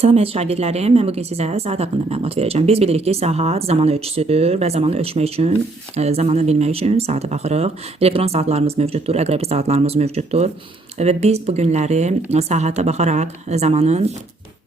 Salam əziz şagirdlərim, mən bu gün sizə saat haqqında məlumat verəcəm. Biz bilirik ki, saat zaman ölçüsüdür və zamanı ölçmək üçün, e, zamanı bilmək üçün saata baxırıq. Elektron saatlarımız mövcuddur, əqrəbli saatlarımız mövcuddur və biz bu günləri saata baxaraq zamanın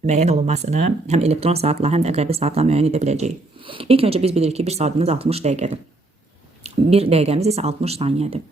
müəyyən olunmasını həm elektron saatla, həm də əqrəbli saatla müəyyən edə biləcəyik. İlk öncə biz bilirik ki, bir saatımız 60 dəqiqədir. Bir dəqiqəmiz isə 60 saniyədir.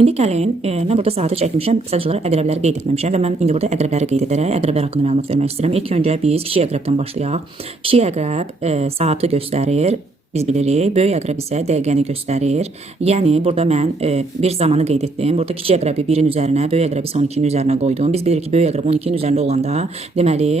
İndi gəlin, e, mən burada saatı çəkmişəm, sadəcə olaraq əqrəbləri qeyd etməmişəm və mən indi burada əqrəbləri qeyd edərək əqrəblər haqqında məlumat vermək istəyirəm. İlk öncə biz kiçik əqrəbdən başlayaq. Kiçik əqrəb e, saatı göstərir, biz bilirik. Böyük əqrəb isə dəqiqəni göstərir. Yəni burada mən e, bir zamanı qeyd etdim. Burada kiçik əqrəbi 1-in üzərinə, böyük əqrəbi isə 12-nin üzərinə qoydum. Biz bilirik ki, böyük əqrəb 12-nin üzərində olanda, deməli,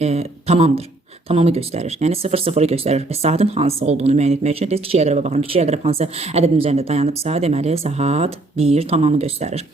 e, tamamdır. Tamamı göstərir. Yəni 0-0-ı göstərir. Bəs saatın hansı olduğunu müəyyən etmək üçün biz kiçik əqrəbə baxıram. Kiçik əqrəb hansı ədədin üzərində dayanıbsa, deməli saat 1 tamamı göstərir.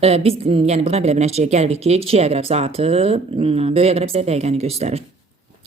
Biz yəni buradan belə nəticəyə gəlirik ki, kiçik əqrəb saatı, m, böyük əqrəb isə dəqiqəni göstərir.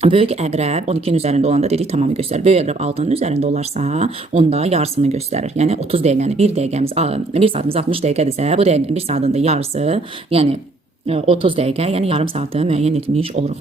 Böyük əqrəb 12-nin üzərində olanda dedik tamamı göstərir. Böyük əqrəb 6-nın üzərində olarsa, onda yarısını göstərir. Yəni 30 dəqiqəni 1 dəqiqəmiz, 1 saatımız 60 dəqiqədirsə, bu dəqiqənin 1 saatında yarısı, yəni 30 dəqiqə, yəni yarım saatı müəyyən etmiş oluruq.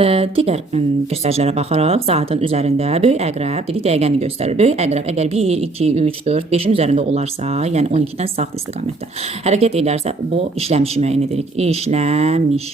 E, Digər göstəricilərə baxaraq, saatın üzərində böyük əqrəb dedik dəqiqəni göstərir. Böyük əqrəb əgər 1, 2, 3, 4, 5-in üzərində olarsa, yəni 12-dən sağ istiqamətdə hərəkət edərsə, bu işləmişi müəyyən edirik. İşləmiş.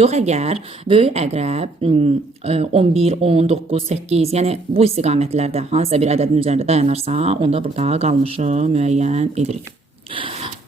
Yox əgər böyük əqrəb m, e, 11, 19, 8, yəni bu istiqamətlərdə hansısa bir ədədin üzərində dayanırsa, onda burada qalmışı müəyyən edirik.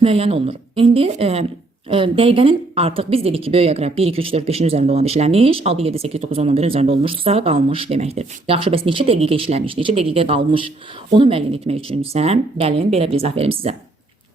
Müəyyən olunur. İndi e, dəqiqənin artıq biz dedik ki, böyük əqrəb 1, 2, 3, 4, 5-in üzərində olan işləmiş, 6, 7, 8, 9, 10, 11-in üzərində olmuşsa, qalmış deməkdir. Yaxşı, bəs neçə dəqiqə işləmiş, neçə dəqiqə qalmış, onu müəyyən etmək üçünsə, gəlin belə bir izah verim sizə.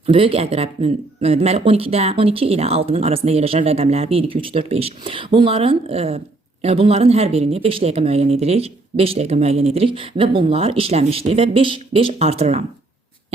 Böyük əqrəb deməli 12-də 12 ilə 6-nın arasında yerləşən rəqəmlər 1 2 3 4 5. Bunların e, bunların hər birini 5 dəqiqə müəyyən edirik. 5 dəqiqə müəyyən edirik və bunlar işləmişdi və 5 5 artırıram.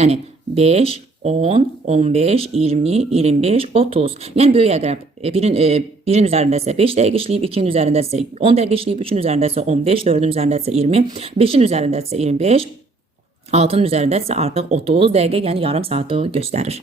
Yəni 5 10, 15, 20, 25, 30. Yəni böyük əqrəb e, birin e, birin üzərində isə 5 dəqiqə işləyib, 2-nin üzərində isə 10 dəqiqə işləyib, 3-ün üzərində isə 15, 4-ün üzərində isə 20, 5-in üzərində isə 25, 6-nın üzərində isə artıq 30 dəqiqə, yəni yarım saatı göstərir.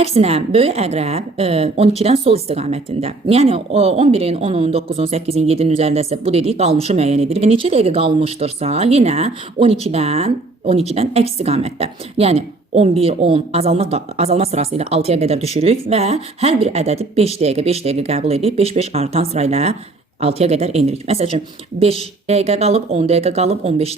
Əksinə, böyük əqrəb e, 12-dən sol istiqamətində. Yəni o, 11-in, 10-un, 9-un, 8-in, 7-nin üzərində isə bu dedik qalmışı müəyyən edir və neçə dəqiqə qalmışdırsa, yenə 12-dən 12-dən əks istiqamətdə. Yəni 11, 10 azalma azalma sırası ilə 6-ya qədər düşürük və hər bir ədədi 5 dəqiqə, 5 dəqiqə qəbul edib 5-5 artan sırayla 6-ya qədər enirik. Məsəl üçün 5 dəqiqə qalıb, 10 dəqiqə qalıb, 15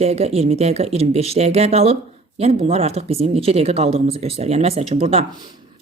dəqiqə, 20 dəqiqə, 25 dəqiqə qalıb. Yəni bunlar artıq bizim neçə dəqiqə qaldığımızı göstərir. Yəni məsəl üçün burada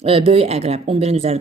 e, böyük əqrəb 11-in üzərində